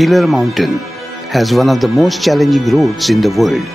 Killer Mountain has one of the most challenging roads in the world.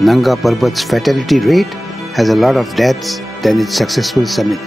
Nanga Parbat's fatality rate has a lot of deaths than its successful summits.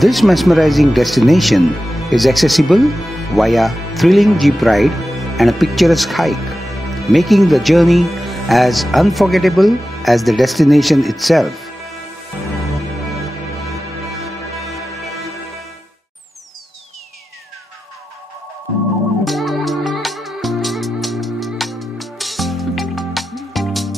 This mesmerizing destination is accessible via thrilling jeep ride and a picturesque hike, making the journey as unforgettable as the destination itself.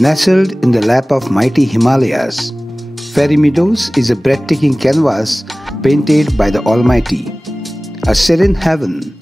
Nestled in the lap of mighty Himalayas, Fairy Meadows is a breathtaking canvas painted by the Almighty, a serene heaven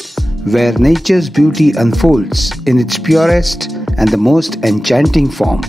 where nature's beauty unfolds in its purest and the most enchanting form.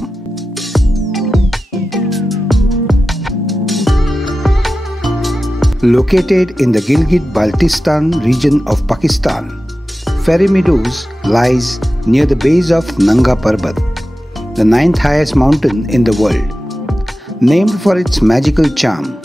Located in the Gilgit-Baltistan region of Pakistan, Fairy Meadows lies near the base of Nanga Parbat, the ninth highest mountain in the world. Named for its magical charm,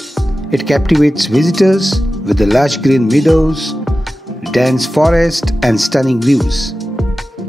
it captivates visitors with the lush green meadows, dense forest, and stunning views.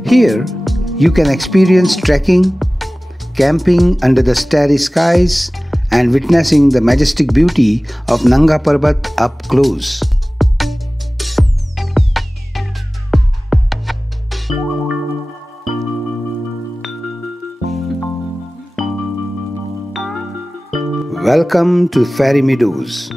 Here, you can experience trekking, camping under the starry skies, and witnessing the majestic beauty of Nanga Parbat up close. Welcome to Fairy Meadows.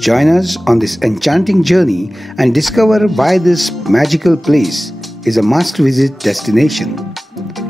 Join us on this enchanting journey and discover why this magical place is a must visit destination.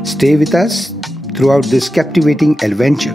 Stay with us throughout this captivating adventure.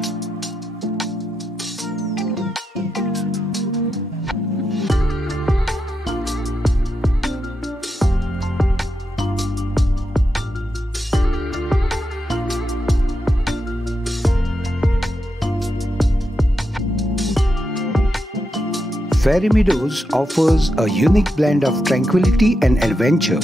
Fairy Meadows offers a unique blend of tranquility and adventure,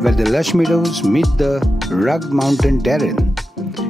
where the lush meadows meet the rugged mountain terrain,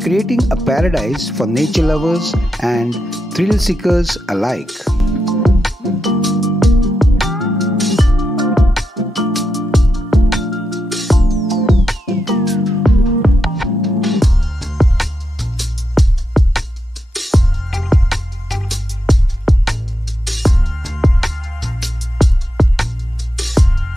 creating a paradise for nature lovers and thrill seekers alike.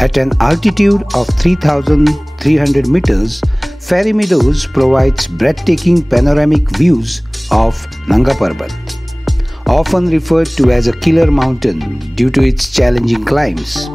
At an altitude of 3,300 meters, Fairy Meadows provides breathtaking panoramic views of Nanga Parbat, often referred to as a killer mountain due to its challenging climbs.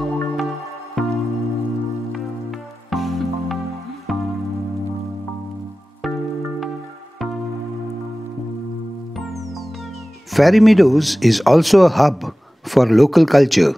Fairy Meadows is also a hub for local culture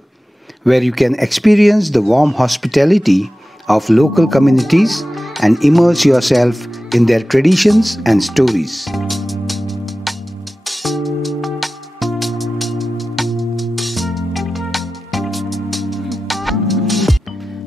where you can experience the warm hospitality of local communities and immerse yourself in their traditions and stories.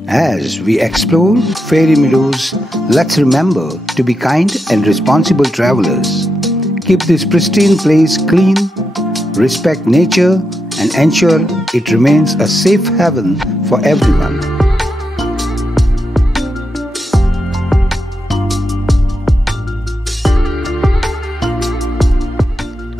As we explore Fairy Meadows, let's remember to be kind and responsible travelers. Keep this pristine place clean, respect nature, and ensure it remains a safe haven for everyone.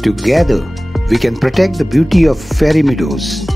Together, we can protect the beauty of fairy meadows,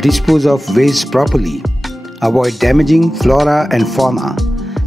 dispose of waste properly, avoid damaging flora and fauna,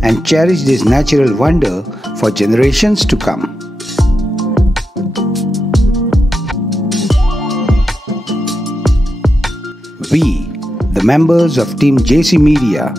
and cherish this natural wonder for generations to come. We, the members of Team JC Media,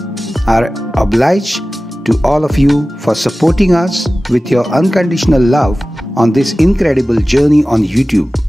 are obliged to all of you for supporting us with your unconditional love on this incredible journey on YouTube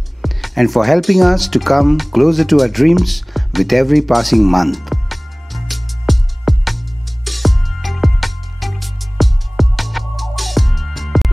and for helping us to come closer to our dreams with every passing month.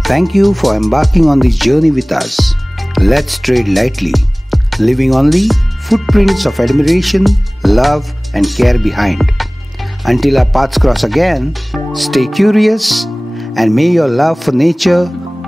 Thank you for embarking on this journey with us. Let's trade lightly, living only footprints of admiration, love, and care behind. Until our paths cross again, stay curious and may your love for nature,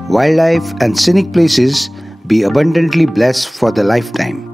wildlife, and scenic places be abundantly blessed for the lifetime.